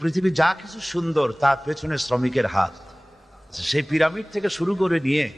পৃথিবী যা কিছু সুন্দর, তার পেছনে শ্রমিকের হাত। সেই পিরামিড থেকে শুরু করে নিয়ে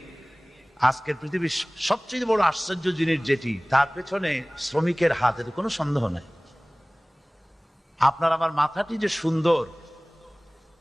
আজকের পৃথিবীর সবচেয়ে বড় আশ্চর্য জিনিস যেটি, তার পেছনে শ্রমিকের হাত, এতে কোনো সন্দেহ নাই। আপনার আমার মাথাটি যে সুন্দর,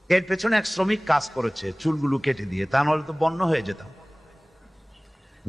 এর পেছনে এক শ্রমিক কাজ করেছে, চুলগুলো কেটে দিয়ে, তা নাহলে তো বন্য হয়ে যেতাম।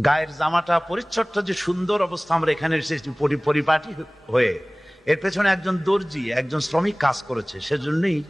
গায়ের জামাটা পরিচ্ছদটা যে সুন্দর অবস্থা আমরা এখানে এসেছি, পরি- পরিপাটি হয়ে এর পেছনে একজন দর্জি, একজন শ্রমিক কাজ করেছে, সেজন্যই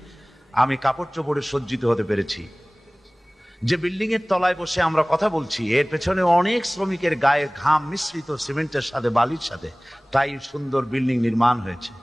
আমি কাপড় চোপড়ে সজ্জিত হতে পেরেছি। যে বিল্ডিং এর তলায় বসে আমরা কথা বলছি, এর পেছনে অনেক শ্রমিকের গায়ে ঘাম মিশ্রিত সিমেন্টের সাথে, বালির সাথে, তাই সুন্দর বিল্ডিং নির্মাণ হয়েছে।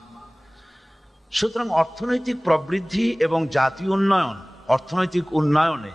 সুতরাং অর্থনৈতিক প্রবৃদ্ধি এবং জাতীয় উন্নয়ন, অর্থনৈতিক উন্নয়নে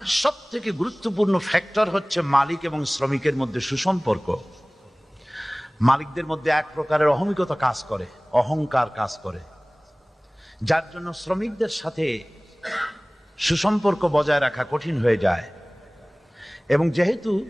সব থেকে গুরুত্বপূর্ণ ফ্যাক্টর হচ্ছে মালিক এবং শ্রমিকের মধ্যে সুসম্পর্ক। মালিকদের মধ্যে এক প্রকারের অহমিকতা কাজ করে, অহংকার কাজ করে। যার জন্য শ্রমিকদের সাথে সুসম্পর্ক বজায় রাখা কঠিন হয়ে যায়। এবং যেহেতু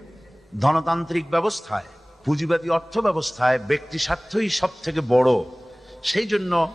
ধনতান্ত্রিক ব্যবস্থায়, পুঁজিবাদী অর্থ ব্যবস্থায় ব্যক্তি স্বার্থই সব থেকে বড়, সেই জন্য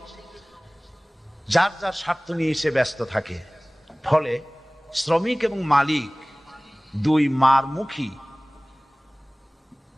যার যার স্বার্থ নিয়ে সে ব্যস্ত থাকে। ফলে শ্রমিক এবং মালিক দুই মারমুখী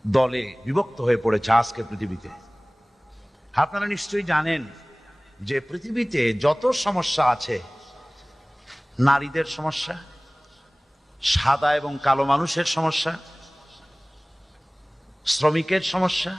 দলে বিভক্ত হয়ে পড়েছে আজকে পৃথিবীতে। আপনারা নিশ্চয়ই জানেন যে পৃথিবীতে যত সমস্যা আছে, নারীদের সমস্যা, সাদা এবং কালো মানুষের সমস্যা, শ্রমিকের সমস্যা,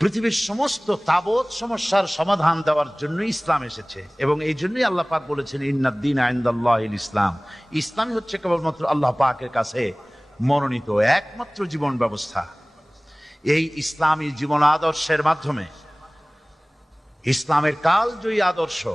পৃথিবীর সমস্ত তাবৎ সমস্যার সমাধান দেওয়ার জন্য ইসলাম এসেছে এবং এই জন্যই আল্লাহ পাক বলেছেন ইন্নাদ্দিন আইন্দাল্লাহ ইসলাম। ইসলামই হচ্ছে কেবলমাত্র আল্লাহ পাকের কাছে মনোনীত একমাত্র জীবন ব্যবস্থা। এই ইসলামী জীবন আদর্শের মাধ্যমে ইসলামের কালজয়ী আদর্শ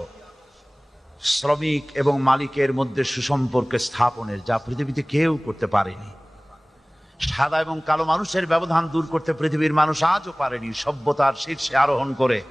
শ্রমিক এবং মালিকের মধ্যে সুসম্পর্ক স্থাপনের যা পৃথিবীতে কেউ করতে পারেনি, সাদা এবং কালো মানুষের ব্যবধান দূর করতে পৃথিবীর মানুষ আজও পারেনি, সভ্যতার শীর্ষে আরোহণ করে।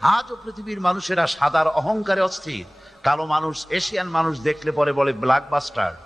আজও পৃথিবীর মানুষেরা সাদার অহংকারে অস্থির। কালো মানুষ, এশিয়ান মানুষ দেখলে পরে বলে ব্ল্যাক বাস্টার্ড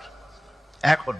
এখন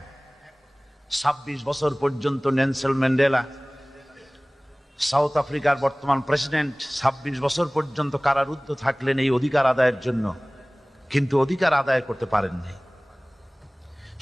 ছাব্বিশ বছর পর্যন্ত নেনসেল ম্যান্ডেলা, সাউথ আফ্রিকার বর্তমান প্রেসিডেন্ট, ছাব্বিশ বছর পর্যন্ত কারারুদ্ধ থাকলেন এই অধিকার আদায়ের জন্য, কিন্তু অধিকার আদায় করতে পারেননি।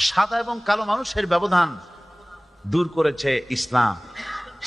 সাদা এবং কালো মানুষের ব্যবধান দূর করেছে ইসলাম।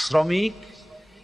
শ্রমিক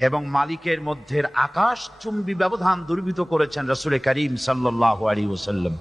এবং মালিকের মধ্যে আকাশ চুম্বী ব্যবধান দুর্বৃত করেছেন রসুল করিম সাল্লাহ আলী ওসাল্লাম